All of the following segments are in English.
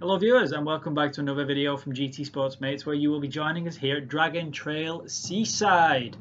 Hello viewers and welcome back to another video from GT Sports Mates where you will be joining us here at Dragon Trail Seaside.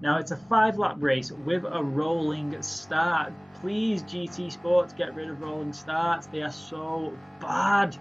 Now it's a five lap race with a rolling start. Please GT Sports get rid of rolling starts, they are so bad.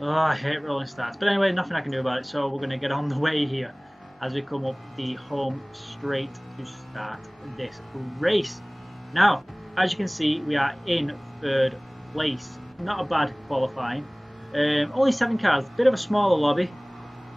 Oh, I hate rolling starts. But anyway, nothing I can do about it so we're going to get on the way here as we come up the home straight to start this race. Now, as you can see, we are in third place. Not a bad qualifying. Um, only seven cars, bit of a smaller lobby.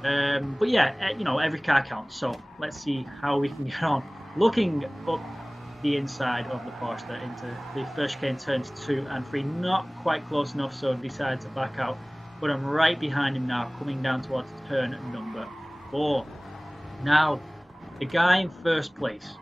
Um, but yeah, eh, you know, every car counts. So let's see how we can get on. Looking up the inside of the Porsche there into the first chicane turns two and three. Not quite close enough, so decided to back out. But I'm right behind him now, coming down towards turn number four. Now, the guy in first place.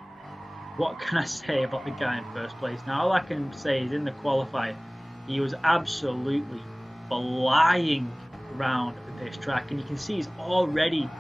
What can I say about the guy in first place? Now, all I can say is in the qualifier, he was absolutely flying around this track and you can see he's already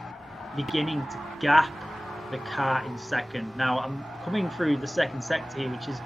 beginning to gap the car in second. Now I'm coming through the second sector here which is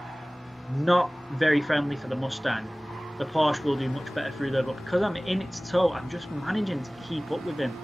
not very friendly for the Mustang. The Porsche will do much better through there but because I'm in its tow I'm just managing to keep up with him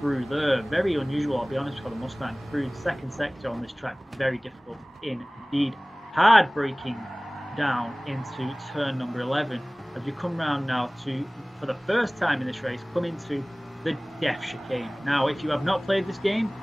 through there. Very unusual I'll be honest for the Mustang through the second sector on this track. Very difficult indeed. Hard braking down into turn number 11 as we come round now to, for the first time in this race, come into the Death Chicane. Now, if you have not played this game,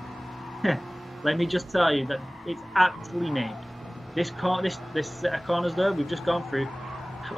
let me just tell you that it's aptly named. This, cor this, this set of corners though, we've just gone through,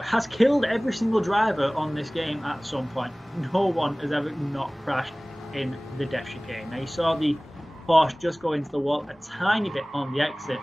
has killed every single driver on this game at some point. No one has ever not crashed in the Death Chicane. Now, you saw the Porsche just go into the wall a tiny bit on the exit,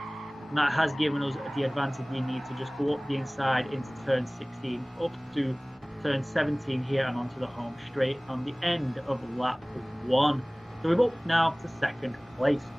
and that has given us the advantage we need to just go up the inside into turn 16 up to turn 17 here and onto the home straight on the end of lap one. So we're up now to second place.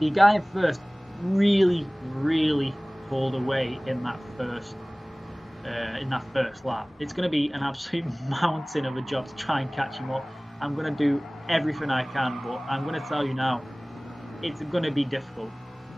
The guy in first really really pulled away in that first uh, in that first lap. It's going to be an absolute mountain of a job to try and catch him up. I'm going to do everything i can but i'm going to tell you now it's going to be difficult.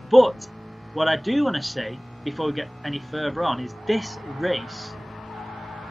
But what I do want to say before we get any further on is this race,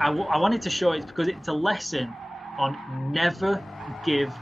I, wanted to show it because it's a lesson on never give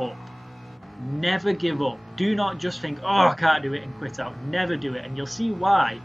up. Never give up. Do not just think, oh, I can't do it and quit out. Never do it. And you'll see why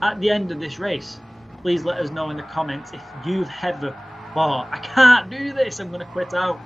at the end of this race. Please let us know in the comments if you've ever thought, I can't do this, I'm going to quit out.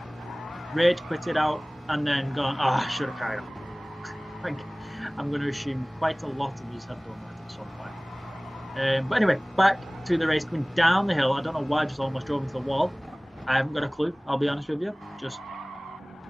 Rage quit it out and then gone, oh, I should have carried on. I'm going to assume quite a lot of these have done that at some point. Um, but anyway, back to the race coming down the hill. I don't know why I just almost drove into the wall. I haven't got a clue, I'll be honest with you. Just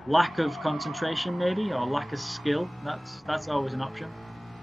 lack of concentration maybe, or lack of skill. That's that's always an option.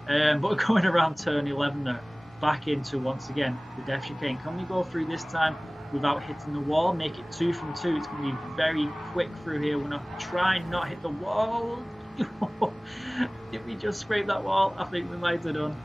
Um, but going around turn 11 there, back into once again the Death Chicane. Can we go through this time without hitting the wall? Make it two from two. It's going to be very quick through here. We're going to try and not hit the wall. if we just scrape that wall, I think we might have done.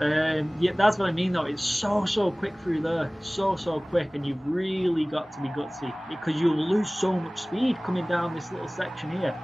Um, yeah, that's what I mean though. It's so so quick through there, so so quick, and you've really got to be gutsy because you'll lose so much speed coming down this little section here.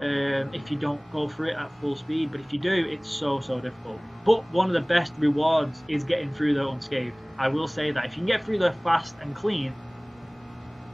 Um, if you don't go for it at full speed, but if you do, it's so so difficult. But one of the best rewards is getting through there unscathed. I will say that if you can get through there fast and clean,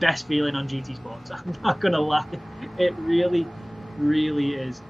best feeling on GT Sports. I'm not gonna lie, it really really is.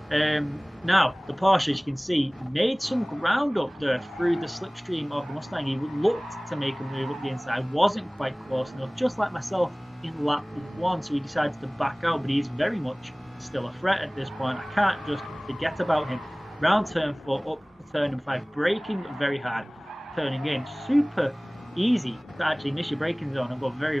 Um, now, the Porsche, as you can see, made some ground up there through the slipstream of the Mustang. He looked to make a move up the inside, wasn't quite close enough, just like myself in lap one, so he decided to back out, but he's very much still a threat at this point. I can't just forget about him. Round turn four, up turn number five, braking very hard, turning in. Super easy to actually miss your braking zone and go very,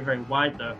very wide there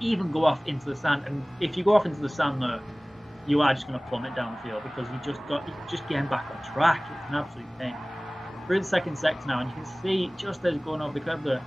even go off into the sand. And if you go off into the sand there, you are just going to plummet down the field because you just got just getting back on track. It's an absolute pain. We're in the second sector now, and you can see just as going over the curb there,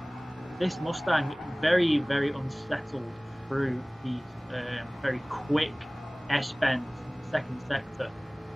this Mustang very very unsettled through these um, very quick S bends second sector.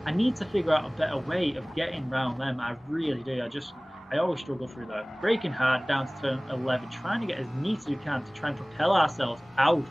I need to figure out a better way of getting around them. I really do. I just I always struggle through that. Braking hard down to turn 11, trying to get as neat as we can to try and propel ourselves out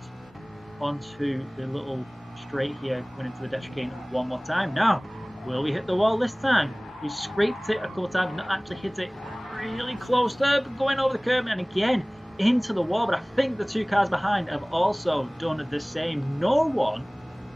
onto the little straight here, going into the Death Chicane one more time. Now, will we hit the wall this time? We scraped it a couple times, not actually hit it really close there, but going over the curb, and again, into the wall, but I think the two cars behind have also done the same. No one,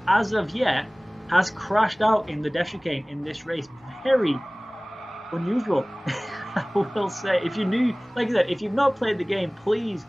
as of yet, has crashed out in the death in this race. Very unusual, I will say. If you knew, like I said, if you've not played the game, please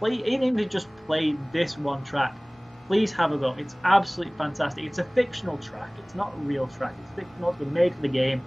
play, even if you just play this one track, please have a go. It's absolutely fantastic. It's a fictional track. It's not a real track. It's fictional. It's been made for the game.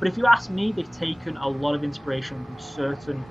But if you ask me, they've taken a lot of inspiration from certain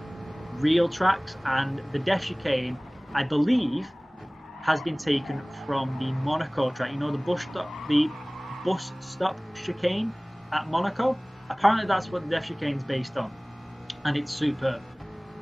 real tracks, and the Death Chicane, I believe, has been taken from the Monaco track. You know, the bus stop, the bus stop chicane at Monaco. Apparently, that's what the Death Chicane is based on, and it's superb.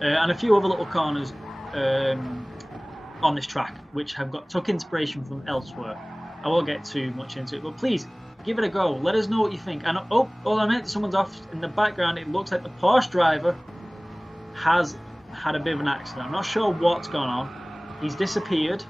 Uh, and a few other little corners um, on this track, which have got took inspiration from elsewhere. I won't get too much into it, but please give it a go. Let us know what you think. And oh, hold I meant someone's off in the background. It looks like the Porsche driver has had a bit of an accident. I'm not sure what's gone on. He's disappeared,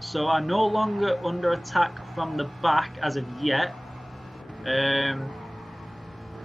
so I'm no longer under attack from the back as of yet. Um,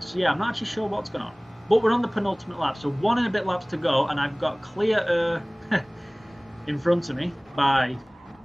so yeah, I'm not actually sure what's going on. But we're on the penultimate lap, so one and a bit laps to go, and I've got clear air in front of me by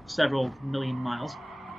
several million miles.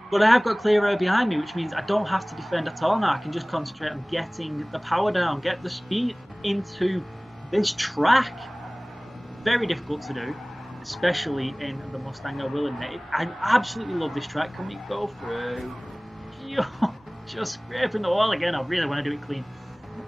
But I have got clear air behind me, which means I don't have to defend at all now. I can just concentrate on getting the power down, get the speed into this track. Very difficult to do, especially in the Mustang, I will admit. I absolutely love this track. Can we go through? Just scraping the wall again. I really want to do it clean.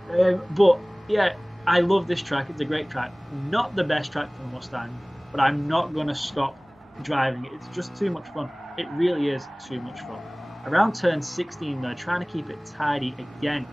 Um, but yeah, I love this track. It's a great track. Not the best track for the Mustang, but I'm not going to stop driving it. It's just too much fun. It really is too much fun. Around turn 16 though, trying to keep it tidy again.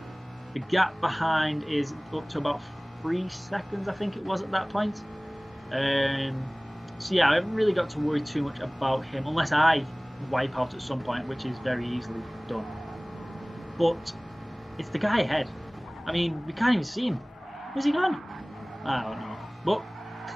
The gap behind is up to about three seconds, I think it was at that point. Um, so yeah, I haven't really got to worry too much about him, unless I wipe out at some point, which is very easily done. But it's the guy ahead. I mean, we can't even see him. Where's he gone? I don't know. But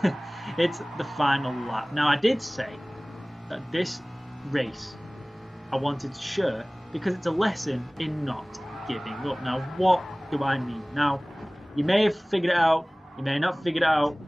it's the final lap. Now, I did say that this race I wanted to share because it's a lesson in not giving up. Now, what do I mean? Now, you may have figured it out, you may not figured it out.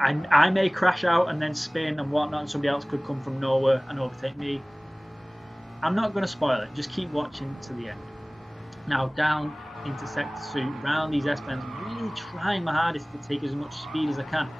I, I may crash out and then spin and whatnot, and somebody else could come from nowhere and overtake me. I'm not going to spoil it, just keep watching to the end. Now, down into sector 2, round these S-bends, really trying my hardest to take as much speed as I can.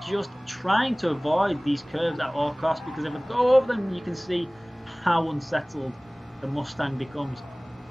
Just trying to avoid these curves at all costs because if I go over them, you can see how unsettled the Mustang becomes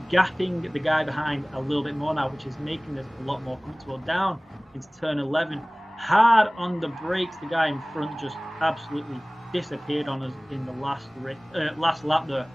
gapping the guy behind a little bit more now, which is making this a lot more comfortable. Down into turn 11, hard on the brakes. The guy in front just absolutely disappeared on us in the last uh, last lap there.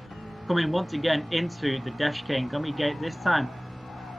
Coming once again into the Death Chicane. Can we get this time?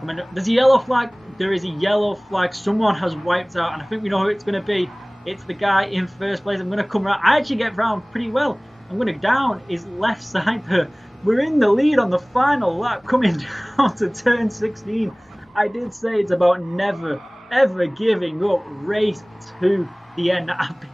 I mean, there's a yellow flag. There is a yellow flag. Someone has wiped out, and I think we know who it's going to be. It's the guy in first place. I'm going to come around. I actually get around pretty well. I'm going to down his left side there. We're in the lead on the final lap coming down to turn 16. I did say it's about never, ever giving up. Race to the end. I'll be,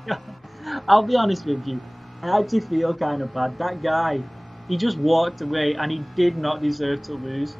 I'll be honest with you. I actually feel kind of bad. That guy, he just walked away and he did not deserve to lose.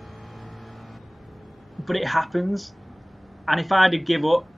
But it happens. And if I had to give up,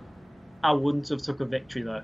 I wouldn't have took a victory though.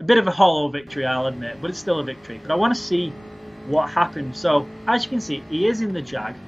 A bit of a hollow victory, I'll admit, but it's still a victory. But I want to see what happened. So as you can see, he is in the Jag,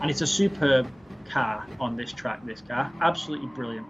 and it's a superb car on this track. This car, absolutely brilliant.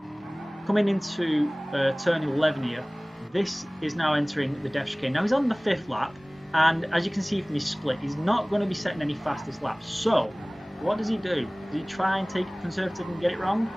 Coming into uh, turn 11 here, this is now entering the Death Chicane. Now he's on the fifth lap, and as you can see from his split, he's not going to be setting any fastest laps. So what does he do? Does he try and take it conservative and get it wrong?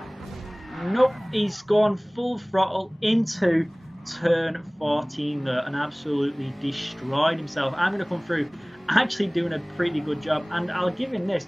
Nope, he's gone full throttle into turn 14 there and absolutely destroyed himself. I'm going to come through actually doing a pretty good job. And I'll give him this.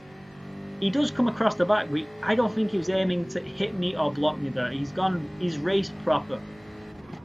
He does come across the back. I don't think he was aiming to hit me or block me there. He's gone, he's raced proper.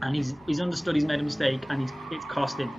And he's, he's understood he's made a mistake and he's, it's cost him.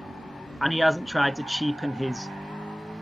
And he hasn't tried to cheapen his,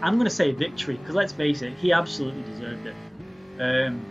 I'm going to say victory, because let's face it, he absolutely deserved it. Um,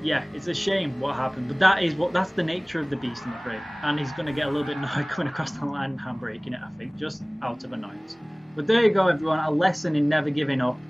yeah, it's a shame what happened, but that is what that's the nature of the beast, I'm afraid. And he's going to get a little bit annoyed coming across the line and handbraking it, I think, just out of annoyance. But there you go, everyone. A lesson in never giving up.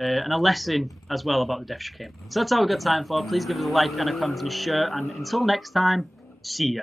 Uh, and a lesson as well about the Death Chicane. So that's all we've got time for. Please give us a like and a comment and a share. And until next time, see ya.